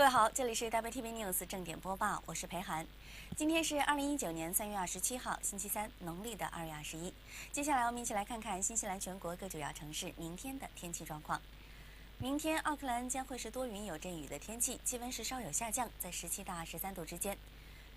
各位好，这里是 WTV News 正点播报，我是裴涵。今天是二零一九年三月二十七号，星期三，农历的二月二十一。接下来我们一起来看看新西兰全国各主要城市明天的天气状况。明天奥克兰将会是多云有阵雨的天气，气温是稍有下降，在十七到二十三度之间。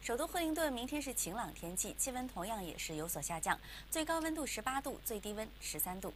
首都惠灵顿明天是晴朗天气，气温同样也是有所下降，最高温度十八度，最低温十三度。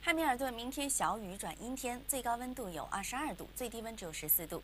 汉密尔顿明天小雨转阴天，最高温度有二十二度，最低温只有十四度。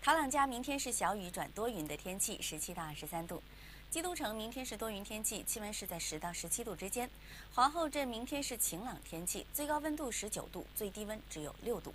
陶朗加明天是小雨转多云的天气，十七到二十三度。基督城明天是多云天气，气温是在十到十七度之间。皇后镇明天是晴朗天气，最高温度十九度，最低温只有六度。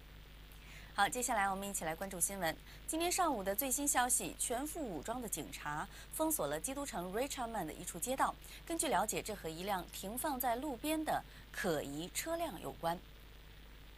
好，接下来我们一起来关注新闻。今天上午的最新消息，全副武装的警察封锁了基督城 Richmond 的一处街道。根据了解，这和一辆停放在路边的可疑车辆有关。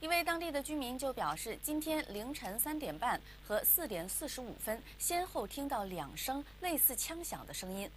一位当地的居民就表示，今天凌晨三点半和四点四十五分，先后听到两声类似枪响的声音。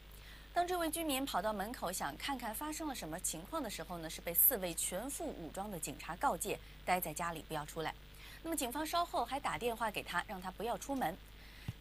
当这位居民跑到门口想看看发生了什么情况的时候呢，是被四位全副武装的警察告诫待在家里不要出来。那么警方稍后还打电话给他，让他不要出门。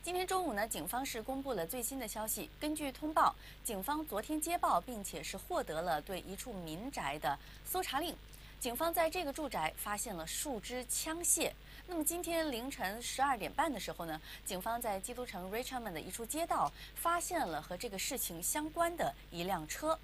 今天中午呢，警方是公布了最新的消息。根据通报，警方昨天接报，并且是获得了对一处民宅的搜查令。警方在这个住宅发现了数支枪械。那么今天凌晨十二点半的时候呢，警方在基督城 Richmond 的一处街道发现了和这个事情相关的一辆车。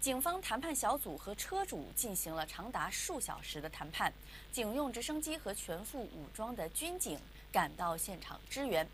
警方谈判小组和车主进行了长达数小时的谈判，警用直升机和全副武装的军警赶到现场支援。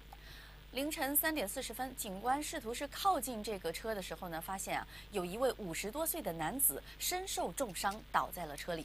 凌晨三点四十分，警官试图是靠近这个车的时候呢，发现啊，有一位五十多岁的男子身受重伤，倒在了车里。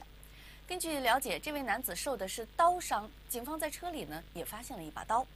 根据了解，这位男子受的是刀伤。警方在车里呢也发现了一把刀。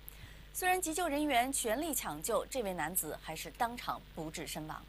虽然急救人员全力抢救，这位男子还是当场不治身亡。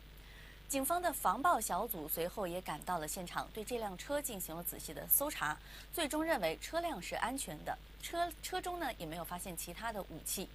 警方的防暴小组随后也赶到了现场，对这辆车进行了仔细的搜查，最终认为车辆是安全的，车车中呢也没有发现其他的武器。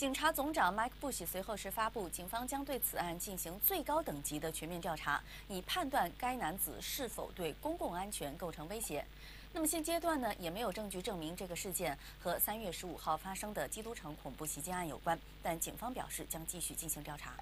警察总长 Mike Bush 随后是发布，警方将对此案进行最高等级的全面调查，以判断该男子是否对公共安全构成威胁。那么现阶段呢，也没有证据证明这个事件和三月十五号发生的基督城恐怖袭击案有关，但警方表示将继续进行调查。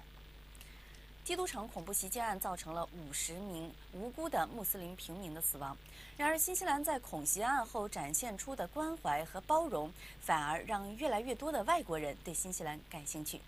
基督城恐怖袭击案造成了五十名无辜的穆斯林平民的死亡。然而，新西兰在恐袭案后展现出的关怀和包容，反而让越来越多的外国人对新西兰感兴趣。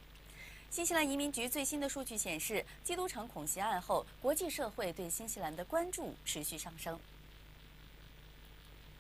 新西兰移民局最新的数据显示，基督城恐袭案后，国际社会对新西兰的关注持续上升。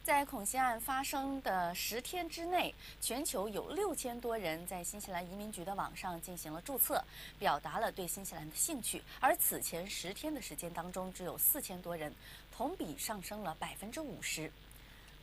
在恐袭案发生的十天之内，全球有六千多人在新西兰移民局的网上进行了注册，表达了对新西兰的兴趣。而此前十天的时间当中，只有四千多人，同比上升了百分之五十。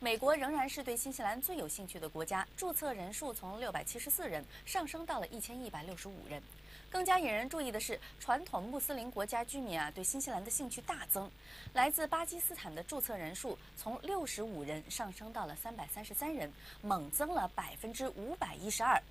美国仍然是对新西兰最有兴趣的国家，注册人数从六百七十四人上升到了一千一百六十五人。更加引人注意的是，传统穆斯林国家居民啊对新西兰的兴趣大增。来自巴基斯坦的注册人数从六十五人上升到了三百三十三人，猛增了百分之五百一十二。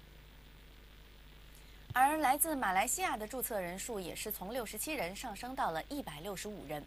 而来自马来西亚的注册人数也是从六十七人上升到了一百六十五人。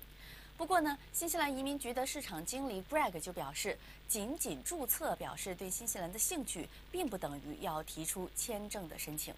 不过呢，新西兰移民局的市场经理 Greg 就表示，仅仅注册表示对新西兰的兴趣，并不等于要提出签证的申请。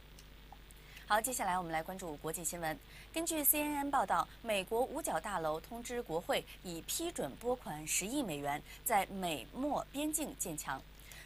好，接下来我们来关注国际新闻。根据 CNN 报道，美国五角大楼通知国会已批准拨款十亿美元，在美墨边境建墙。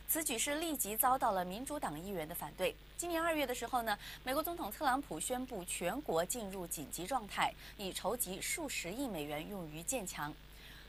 此举是立即遭到了民主党议员的反对。今年二月的时候呢，美国总统特朗普宣布全国进入紧急状态，以筹集数十亿美元用于建墙。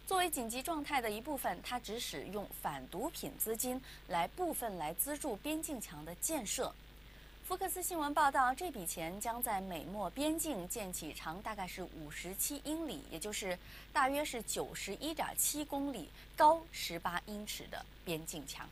作为紧急状态的一部分，他只使用反毒品资金来部分来资助边境墙的建设。福克斯新闻报道，这笔钱将在美墨边境建起长大概是五十七英里，也就是大约是九十一点七公里、高十八英尺的边境墙。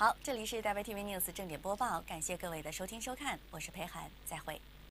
好，这里是大 V TV News 正点播报，感谢各位的收听收看，我是裴涵，再会。